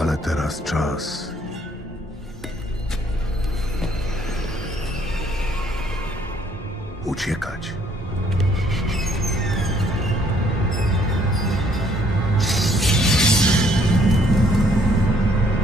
Ale teraz czas. Uciekać.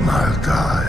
Maltael.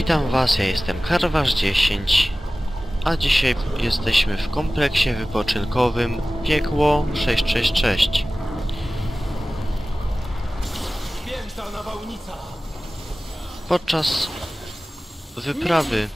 Witam was, ja jestem Karwasz10 A dzisiaj jesteśmy w kompleksie wypoczynkowym Piekło 666 Piękna nawałnica! Podczas wyprawy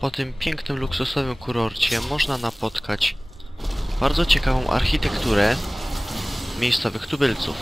po tym pięknym, luksusowym kurorcie można napotkać bardzo ciekawą architekturę miejscowych tubylców.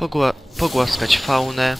Pogła pogłaskać faunę,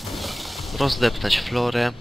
rozdeptać florę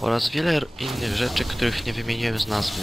oraz wiele innych rzeczy, których nie wymieniłem z nazwy.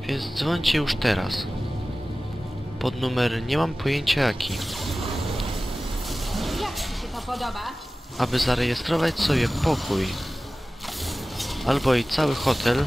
Więc dzwońcie już teraz. Pod numer nie mam pojęcia jaki. Jak ci się to podoba? aby zarejestrować sobie pokój albo i cały hotel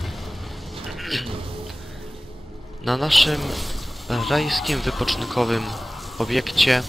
na naszym rajskim wypoczynkowym obiekcie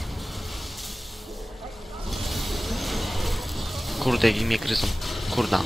Kurde, i mnie gryzą. Kurda.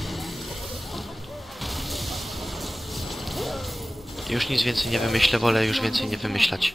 Już nic więcej nie wymyślę, wolę już więcej nie wymyślać.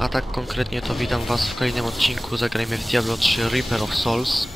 A tak konkretnie to witam was w kolejnym odcinku Zagrajmy w Diablo 3 Reaper of Souls.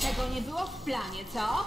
Tego nie było w planie, co?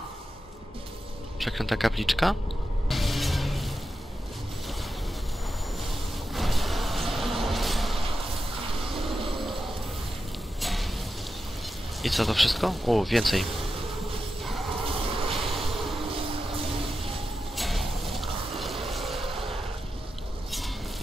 Przeklęta kapliczka. I co to wszystko? O, więcej.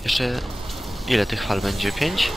Jeszcze ile tych fal będzie? Pięć?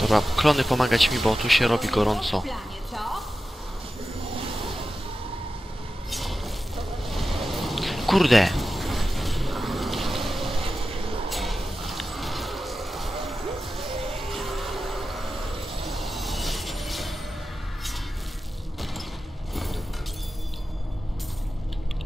Dobra, klony pomagać mi, bo tu się robi gorąco. Kurde!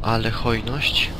Ale hojność.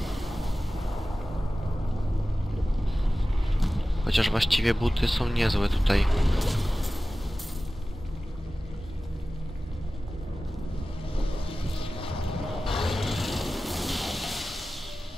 Chociaż właściwie buty są niezłe tutaj.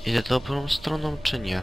Idę dobrą stroną, czy nie?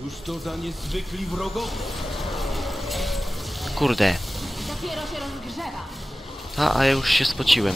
Cóż to za niezwykli wrogowie? Kurde! Dopiero się rozgrzewa. A, a ja już się spociłem.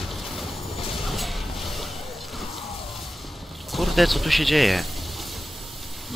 Kurde, co tu się dzieje?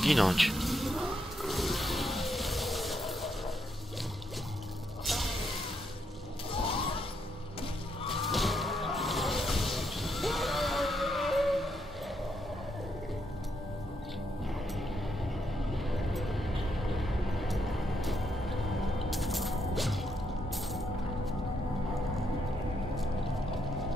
Ginąć.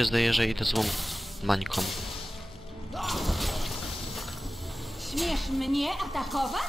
Się zdaje, że idę złą mańką. Śmiesz mnie atakować?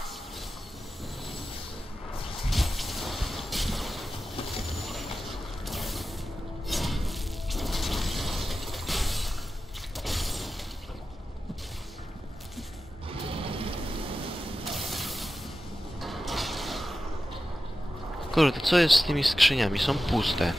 Kurde, co jest z tymi skrzyniami? Są puste.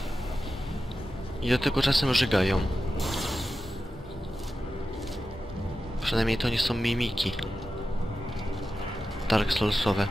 I do tego czasem żygają. Przynajmniej to nie są mimiki. Dark Soulsowe.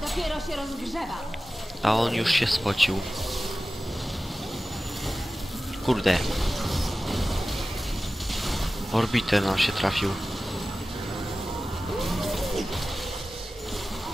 Dopiero się rozgrzewa. A on już się spocił. Kurde. Orbiter nam się trafił.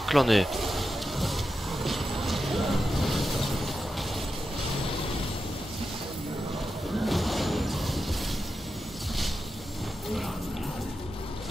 Klony.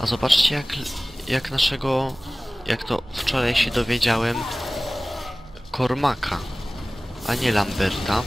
Zobaczcie jak, jak naszego, jak to wczoraj się dowiedziałem, Kormaka, a nie Lamberta.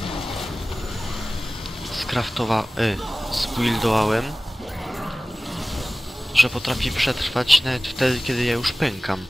Skraftowa... y, zbuildowałem, że potrafi przetrwać nawet wtedy, kiedy ja już pękam.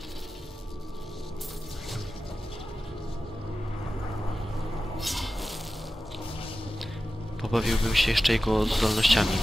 Pobawiłbym się jeszcze jego zdolnościami.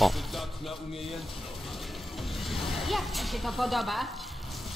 O, Się to podoba?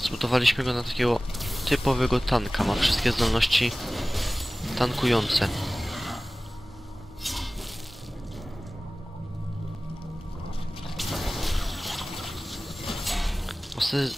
zbudowaliśmy go na takiego typowego tanka. Ma wszystkie zdolności tankujące.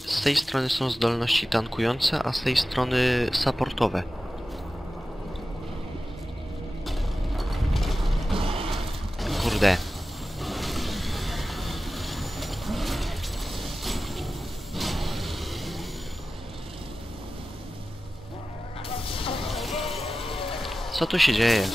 Z tej strony są zdolności tankujące, a z tej strony supportowe. Kurde. Co tu się dzieje?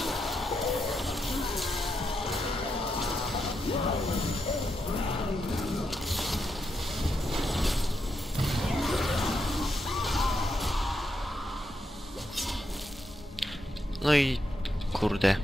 No i kurde.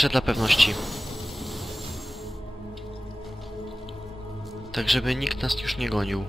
Jeszcze dla pewności. Tak, żeby nikt nas już nie gonił.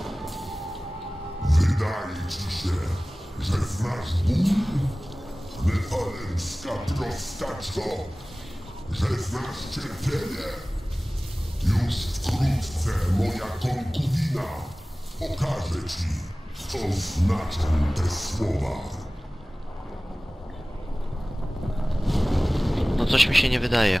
Coś mi się nie wydaje.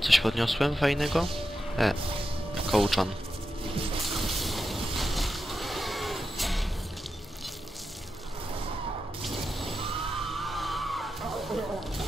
Coś podniosłem fajnego? E, kołczan.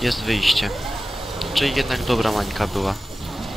Jest wyjście. Czyli jednak dobra mańka była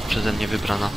przeze mnie wybrana.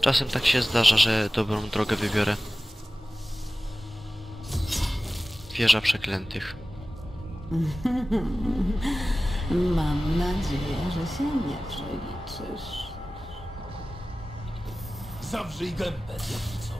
Czasem tak się zdarza, że dobrą drogę wybiorę. Wieża przeklętych. Mam nadzieję, że się nie przeliczysz. Zawrzyj gębę, co?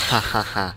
Ha ha ha.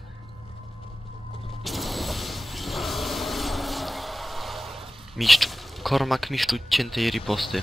Mistrz. Kormak mistrzu ciętej riposty.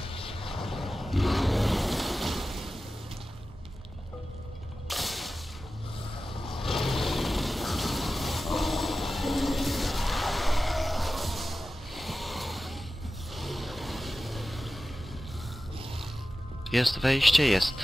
Jest wejście? Jest.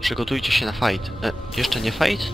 Przygotujcie się na fight. E, jeszcze nie fight?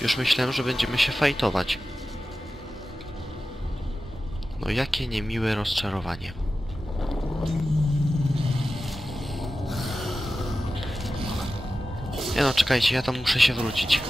Już myślałem, że będziemy się fightować. No jakie niemiłe rozczarowanie. Nie no, czekajcie, ja tam muszę się wrócić.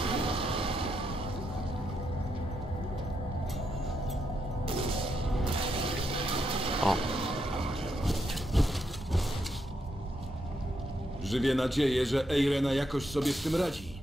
Żywię nadzieję, że Eirena jakoś sobie z tym radzi.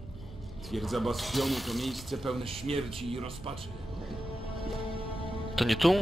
Twierdza Bastionu to miejsce pełne śmierci i rozpaczy. to nie tu?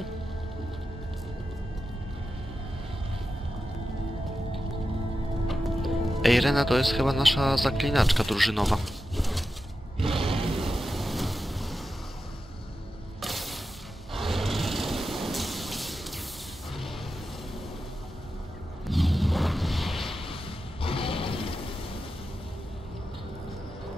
Eirena to jest chyba nasza zaklinaczka drużynowa.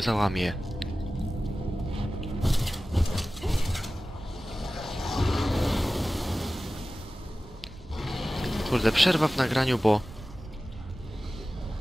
się załamie. Kurde, przerwa w nagraniu, bo...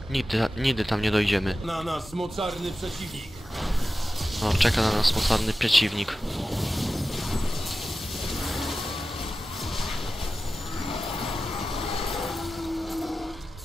Nigdy, nigdy tam nie dojdziemy. Na nas mocarny przeciwnik. O, czeka na nas mocarny przeciwnik.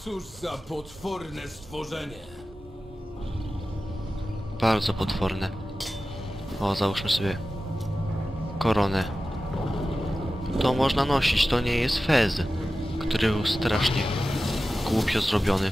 Cóż za potworne stworzenie. Bardzo potworne. O, załóżmy sobie koronę. To można nosić, to nie jest fez, który był strasznie głupio zrobiony.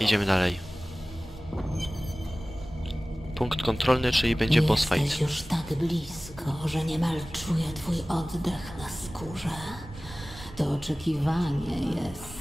Idziemy dalej. Punkt kontrolny, czyli będzie boss fight. Jesteś już tak blisko, że niemal czuję twój oddech na skórze. To oczekiwanie jest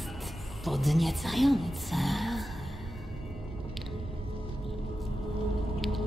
podniecające.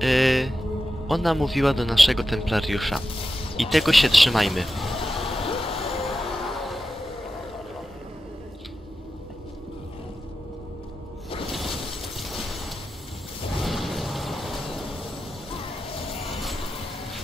Yy, ona mówiła do naszego templariusza. I tego się trzymajmy.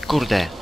Kurde.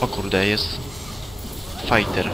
O kurde, jest fighter.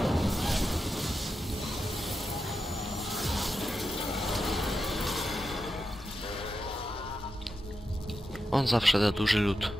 On zawsze da duży lód.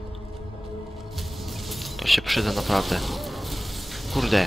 To się przyda naprawdę. Kurde.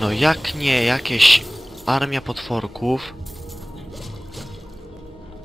No jak nie jakieś armia potworków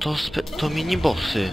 to, to minibossy.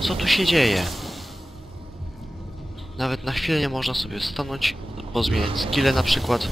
Co tu się dzieje? Nawet na chwilę nie można sobie stanąć, pozmieniać skille na przykład.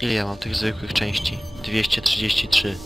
Ile ja mam tych zwykłych części? 233.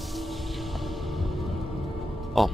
O!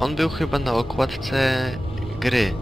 On był chyba na okładce gry.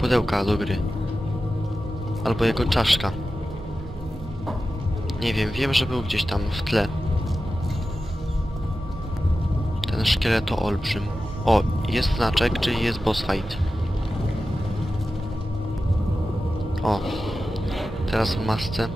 Pudełka do gry. Albo jego czaszka. Nie wiem, wiem, że był gdzieś tam w tle. Ten szkielet to olbrzym. O, jest znaczek, czyli jest boss fight. O. Teraz w masce.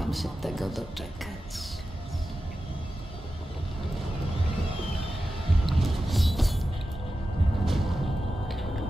Mogłam się tego doczekać.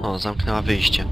O, zamknęła wyjście.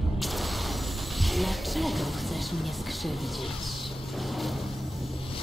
Dlaczego chcesz mnie skrzywdzić?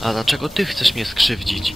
A dlaczego ty chcesz mnie skrzywdzić?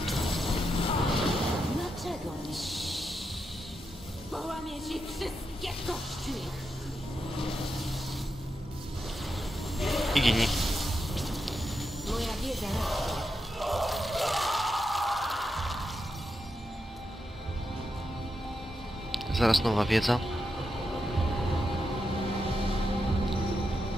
Zaraz nowa wiedza.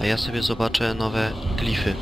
A ja sobie zobaczę nowe glify.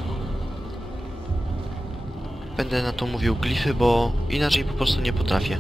Będę na to mówił glify, bo inaczej po prostu nie potrafię.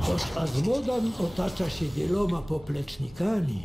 Choć Azmodan otacza się wieloma poplecznikami,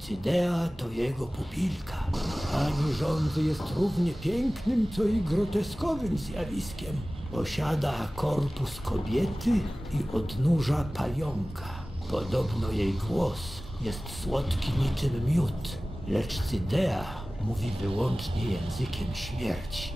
Cydea to jego pupilka. Pani rządzy jest równie pięknym, co i groteskowym zjawiskiem. Posiada korpus kobiety i odnóża pająka. Podobno jej głos jest słodki niczym miód, lecz Cydea mówi wyłącznie językiem śmierci.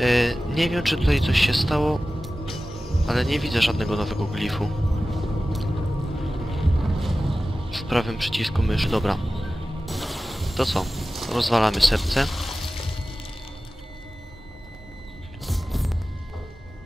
E, nie wiem, czy tutaj coś się stało, ale nie widzę żadnego nowego glifu. W prawym przycisku myszy, dobra. To co? Rozwalamy serce.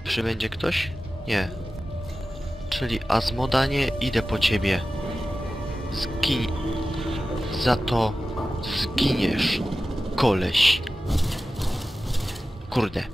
Przybędzie ktoś? Nie. Czyli Azmodanie, idę po ciebie. Zgin... Za to zginiesz, koleś. Kurde.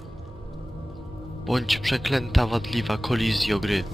Bądź przeklęta wadliwa kolizjo gry.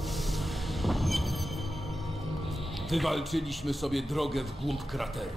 Wywalczyliśmy sobie drogę w głąb krateru,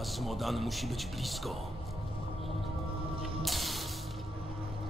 a Smodan musi być blisko.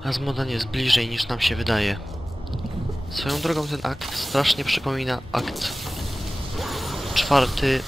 Azmodan jest bliżej niż nam się wydaje. Swoją drogą ten akt strasznie przypomina akt czwarty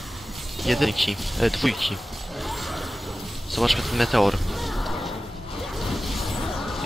jedynki, e, dwójki. Zobaczmy ten meteor.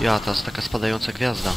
Ja, ta jest taka spadająca gwiazda.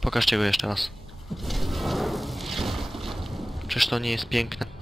Pokażcie go jeszcze raz. Czyż to nie jest piękne?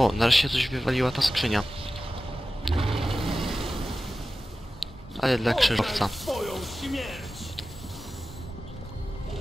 O, nareszcie coś wywaliła ta skrzynia. Ale dla krzyżowca.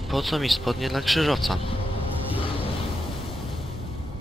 Po co mi spodnie dla krzyżowca?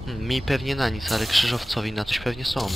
Hmm, mi pewnie na nic, ale krzyżowcowi na coś pewnie są.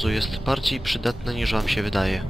Mrozu jest bardziej przydatna niż wam się wydaje.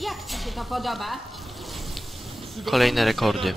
Jak ci się to podoba? Kolejne rekordy.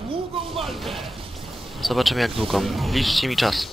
Zobaczymy jak długo. Liczcie mi czas.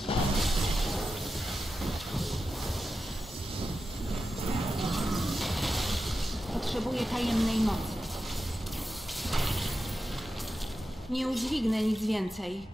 Nie udźwignę nic więcej.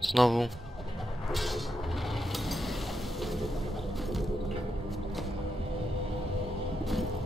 Znowu.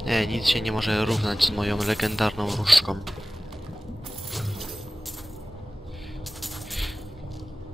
Nie, nic się nie może równać z moją legendarną różdżką.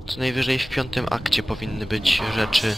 Co najwyżej w piątym akcie powinny być rzeczy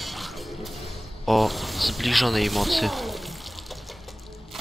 o zbliżonej mocy.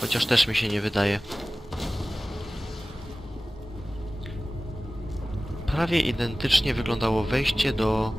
Chociaż też mi się nie wydaje. Prawie identycznie wyglądało wejście do...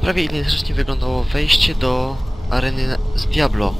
Prawie identycznie wyglądało wejście do areny z Diablo.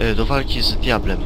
Y, Do walki z Diablem.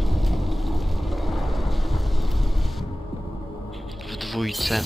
W dwójce.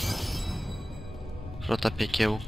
Flota piekieł.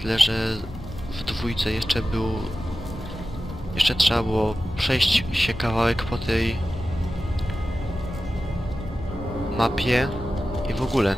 Tyle, że w dwójce jeszcze był... Jeszcze trzeba było przejść się kawałek po tej mapie i w ogóle.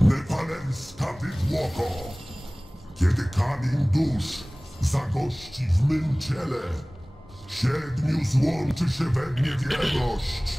Nepalemska bydłoko. Kiedy kamień dusz zagości w mym ciele, siedmiu złączy się we mnie wierność.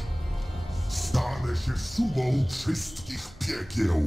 Stanę się sumą wszystkich piekieł.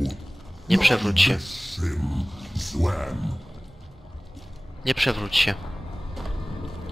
Nie przewróć się. Złem. Nie przewróć się.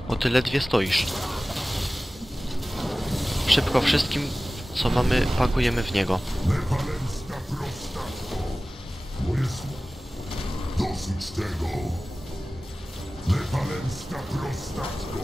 Bo ty ledwie stoisz. Szybko wszystkim, co mamy, pakujemy w niego. Dosyć tego. Prostatko.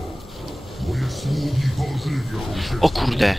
Moje sługi pożywią się O kurde.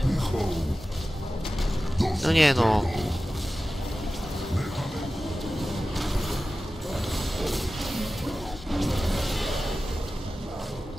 No nie no.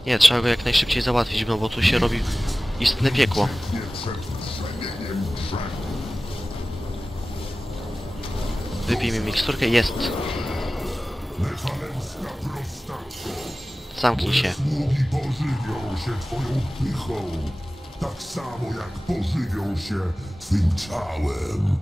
Nie, trzeba go jak najszybciej załatwić, no bo tu się robi istne piekło. Wypijmy miksturkę, jest. Zamknij się. Pożywią się twoją pychą. Tak samo jak pożywią się twym ciałem.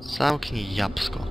Zamknij jabłko.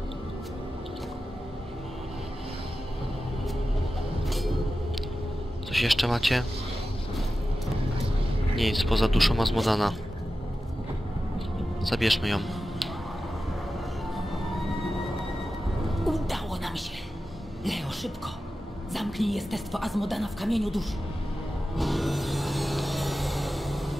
Coś jeszcze macie? Nic, poza duszą Azmodana. Zabierzmy ją. Udało nam się! Leo, szybko! Zamknij jestestwo Azmodana w kamieniu dusz.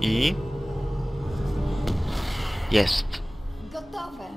I... Jest. Gotowe.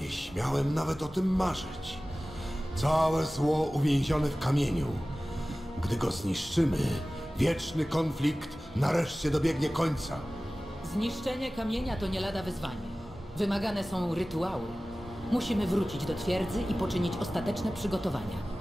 Nie śmiałem nawet o tym marzyć. Całe zło uwięzione w kamieniu. Gdy go zniszczymy, wieczny konflikt nareszcie dobiegnie końca. Zniszczenie kamienia to nie lada wyzwanie. Wymagane są rytuały. Musimy wrócić do twierdzy i poczynić ostateczne przygotowania.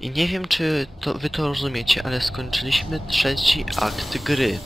I nie wiem, czy to, wy to rozumiecie, ale skończyliśmy trzeci akt gry.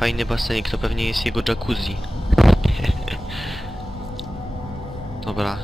Fajny basenik, to pewnie jest jego jacuzzi. Dobra.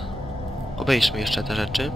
Obejrzmy jeszcze te rzeczy.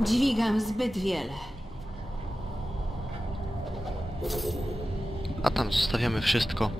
Dźwigam zbyt wiele. A tam zostawiamy wszystko.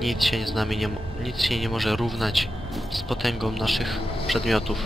Nic się z nami nie, nic się nie może równać z potęgą naszych przedmiotów.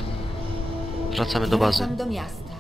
Wracamy do bazy. Wracam do miasta.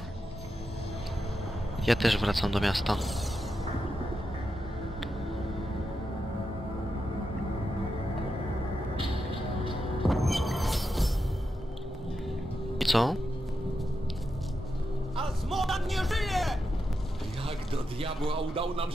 Ja też wracam do miasta.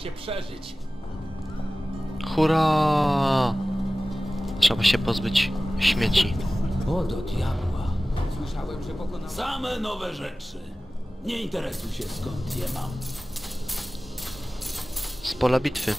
Się przeżyć? Hurra! Trzeba się pozbyć śmieci. O do diabła. Słyszałem, że pokonano... Same nowe rzeczy. Nie interesuj się skąd je mam. Z pola bitwy.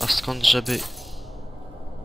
A skąd, żeby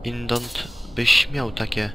Indont byś miał takie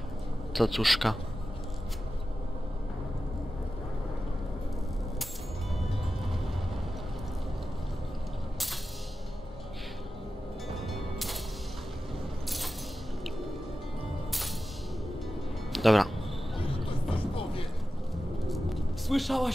cacuszka?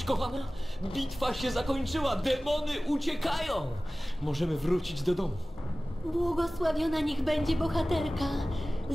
Kochana? Bitwa się zakończyła, demony uciekają! Możemy wrócić do domu. Błogosławiona niech będzie bohaterka.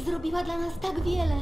Zrobiła dla nas tak wiele.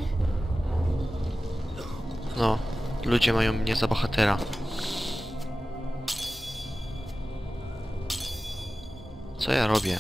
no, ludzie mają mnie za bohatera. Co ja robię?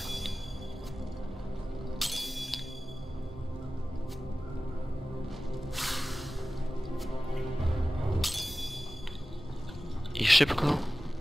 Szybko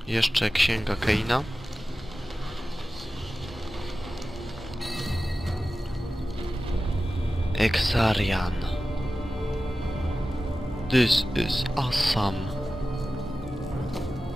jeszcze księga Keina. Exarian. This is awesome.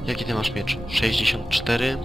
Jaki ty masz miecz? 64.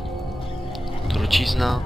Trucizna.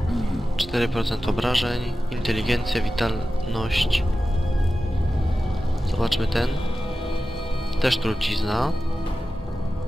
4% obrażeń. Inteligencja, witalność. Zobaczmy ten. Też trucizna.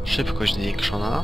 Szybkość zwiększona.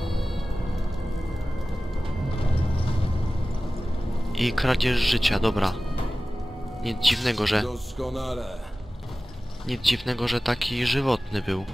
I kradzież życia, dobra. Nic dziwnego, że... Nic dziwnego, że taki żywotny był.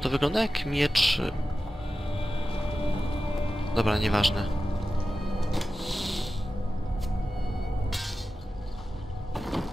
To wygląda jak miecz... Dobra, nieważne.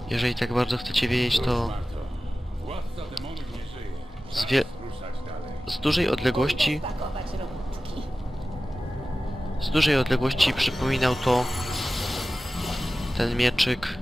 Jeżeli tak bardzo chcecie wiedzieć, to... z dużej odległości... Z dużej odległości przypominał to... Ten mieczyk...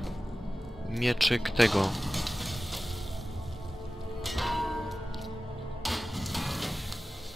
Mieczyk tego...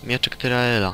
Mieczyk Tyraela.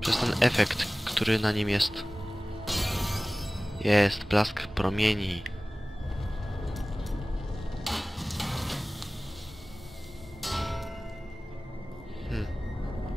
Przez ten efekt, który na nim jest. Jest, blask promieni.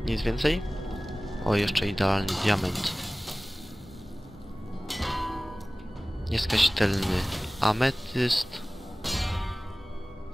Nic więcej? O, jeszcze idealny diament. Nieskazitelny ametyst.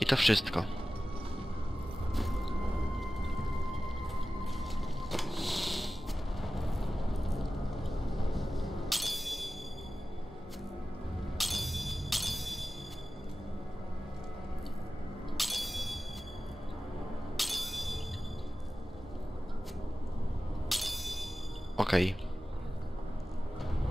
I to wszystko.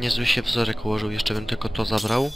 Niezły się wzorek ułożył, jeszcze bym tylko to zabrał.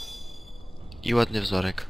I ładny wzorek.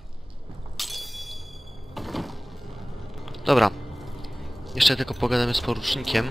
Dobra. Jeszcze tylko pogadamy z porucznikiem.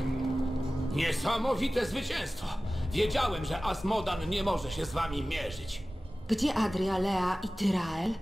Niesamowite zwycięstwo! Wiedziałem, że Asmodan nie może się z wami mierzyć. Gdzie Adrialea i Tyrael?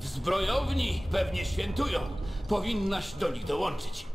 W zbrojowni pewnie świętują. Powinnaś do nich dołączyć.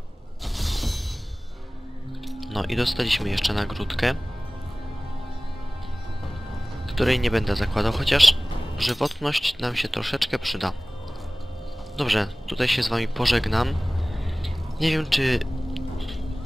No i dostaliśmy jeszcze nagródkę. Której nie będę zakładał, chociaż żywotność nam się troszeczkę przyda. Dobrze, tutaj się z wami pożegnam. Nie wiem czy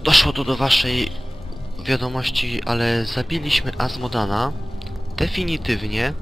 doszło tu do waszej wiadomości, ale zabiliśmy Asmodana. Definitywnie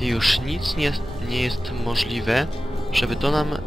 już nic nie, nie jest możliwe, żeby to nam...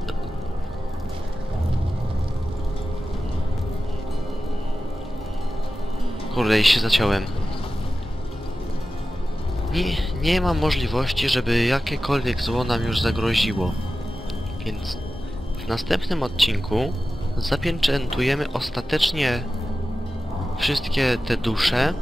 Kurde, się zaciąłem. Nie, nie ma możliwości, żeby jakiekolwiek zło nam już zagroziło. Więc w następnym odcinku zapieczętujemy ostatecznie wszystkie te dusze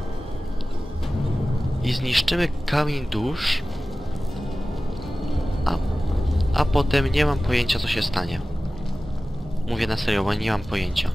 i zniszczymy kamień dusz, a, a potem nie mam pojęcia co się stanie. Mówię na serio, bo nie mam pojęcia.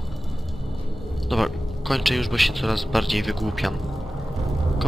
Dobra, kończę już, bo się coraz bardziej wygłupiam.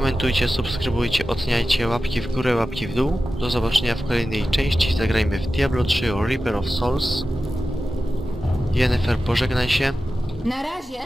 Komentujcie, subskrybujcie, oceniajcie, łapki w górę, łapki w dół. Do zobaczenia w kolejnej części. Zagrajmy w Diablo 3 o Reaper of Souls. Yennefer, pożegnaj się. Na razie